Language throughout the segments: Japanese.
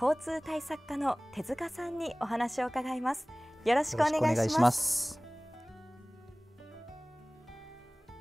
交通対策課の手塚さんにお話を伺います。よろしくお願いします。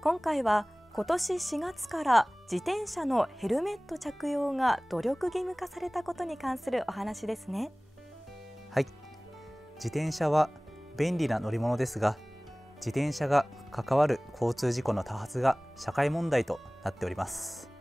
今回は今年4月から自転車のヘルメット着用が努力義務化されたことに関するお話ですね。はい。自転車は便利な乗り物ですが自転車が関わる交通事故の多発が社会問題となっております。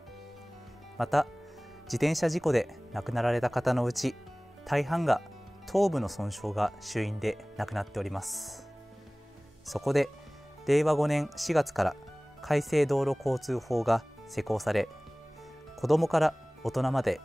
また自転車事故で亡くなられた方のうち大半が頭部の損傷が主因で亡くなっております。そこで令和5年4月から改正道路交通法が施行され子どもから大人まで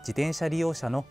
自転車利用者の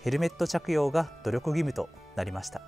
ヘルメット着用が努力義務となりました。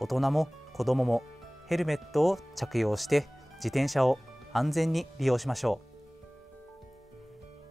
大人も子どももヘルメットを着用して自転車を安全に利用しましょう。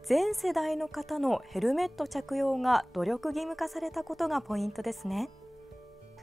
全世代の方のヘルメット着用が努力義務化されたことがポイントですね。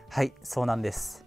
はいそうなんです。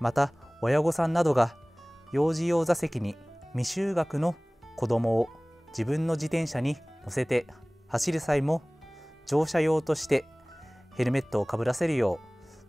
また親御さんなどが幼児用座席に未就学の子供を自分の自転車に乗せて走る際も乗車用としてヘルメットをかぶらせるよ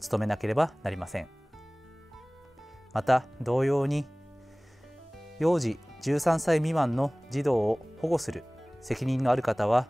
う努めなければなりません。また同様に幼児13歳未満の児童を保護する。責任のある方は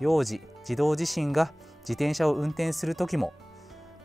幼児児童自身が自転車を運転する時も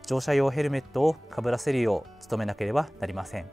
乗車用ヘルメットをかぶらせるよう努めなければなりません。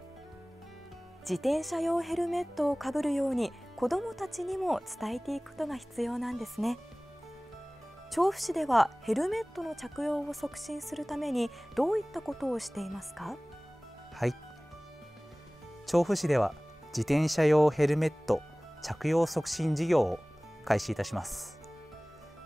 自転車用ヘルメットをかぶるように子どもたちにも伝えていくことが必要なんですね。調布市ではヘルメットの着用を促進するためにどういったことをしていますか？はい。調布市では自転車用ヘルメット着用促進事業を開始いたします。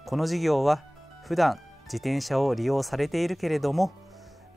この事業は普段自転車を利用されているけれども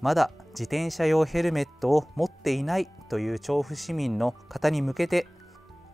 まだ自転車用ヘルメットを持っていないという調布市民の方に向けて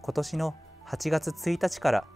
今年の8月1日から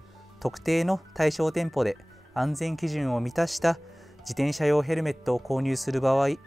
特定の対象店舗で安全基準を満たした自転車用ヘルメットを購入する場合申し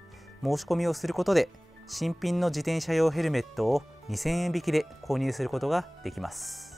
込みをすることで新品の自転車用ヘルメットを2000円引きで購入することができます。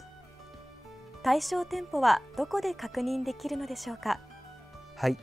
対象店舗はどこで確認できるのでしょうか？はい。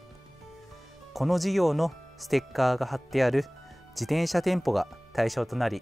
この事業のステッカーが貼ってある自転車店舗が対象となり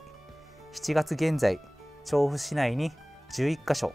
7月現在調布市内に11カ所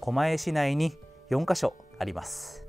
狛江市内に4カ所あります。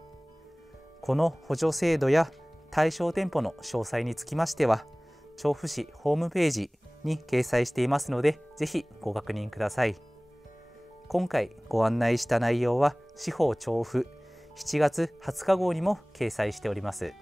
この補助制度や対象店舗の詳細につきましては調布市ホームページに掲載していますのでぜひご確認ください。今回ご案内した内容は司法調布7月20日号にも掲載しております。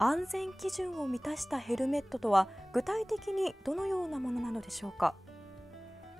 安全基準を満たしたヘルメットとは具体的にどのようなものなのでしょうか？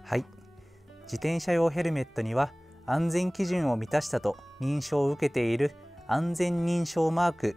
はい。自転車用ヘルメットには安全基準を満たしたと認証を受けている安全認証マーク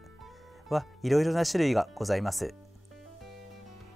はいろいろな種類がございます。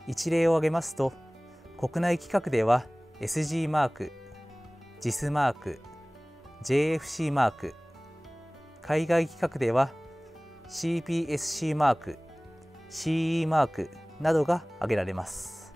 一例を挙げますと国内規格では SG マーク JIS マーク JFC マーク海外規格では CPSC マーク CE マークなどが挙げられます。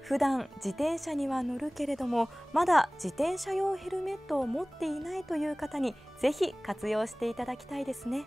普段自転車には乗るけれどもまだ自転車用ヘルメットを持っていないという方にぜひ活用していただきたいですね。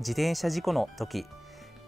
自転車事故の時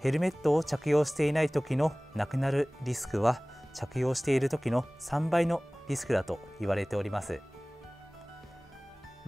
ヘルメットを着用していない時の亡くなるリスクは着用している時の3倍のリスクだと言われております。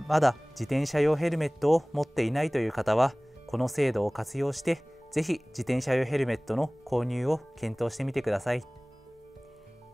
まだ自転車用ヘルメットを持っていないという方はこの制度を活用してぜひ自転車用ヘルメットの購入を検討してみてください。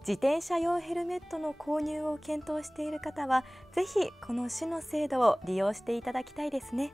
自転車用ヘルメットの購入を検討している方はぜひこの市の制度を利用していただきたいですね。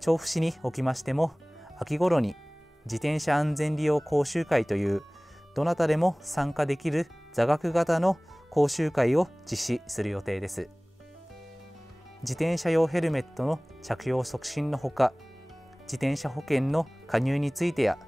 調布市におきましても秋頃に自転車安全利用講習会というどなたでも参加できる座学型の講習会を実施する予定です。自転車用ヘルメットの着用促進のほか自転車保険の加入についてや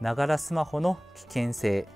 ながらスマホの危険性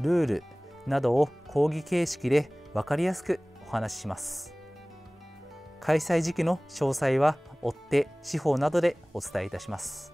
ルールなどを講義形式で分かりやすくお話しします開催時期の詳細は追って司法などでお伝えいたします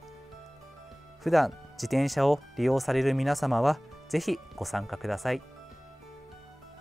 普段自転車を利用される皆様はぜひご参加ください。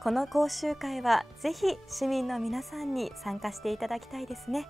この講習会はぜひ市民の皆さんに参加していただきたいですね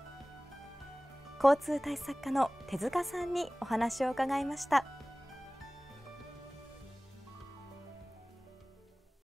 交通対策課の手塚さんにお話を伺いました。